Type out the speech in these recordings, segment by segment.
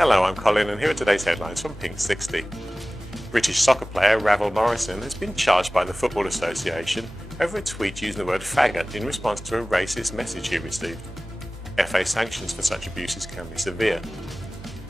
Hello, I'm Colin and here are today's headlines from Pinksixty. British soccer player Ravel Morrison has been charged by the Football Association over a tweet using the word faggot in response to a racist message he received. FA sanctions for such abuses can be severe.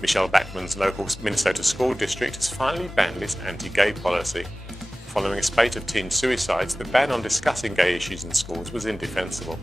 Michelle Bachmann's local Minnesota school district has finally banned its anti-gay policy. Following a spate of teen suicides, the ban on discussing gay issues in schools was indefensible.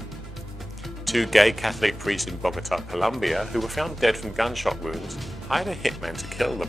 Two gay Catholic priests in Bogota, Colombia, who were found dead from gunshot wounds, hired a hitman to kill them.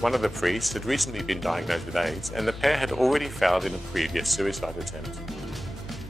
One of the priests had recently been diagnosed with AIDS, and the pair had already failed in a previous suicide attempt.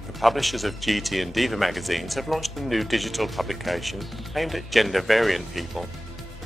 The publishers of GT and Diva magazines have launched a new digital publication aimed at gender variant people.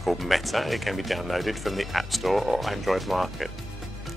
Called Meta, it can be downloaded from the App Store or Android market.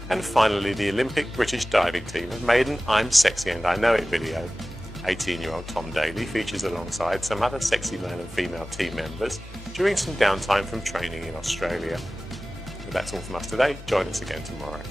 And finally, the Olympic British diving team have made an I'm Sexy and I Know It video 18-year-old Tom Daley features alongside some other sexy male and female team members during some downtime from training in Australia. that's all from us today. Join us again tomorrow.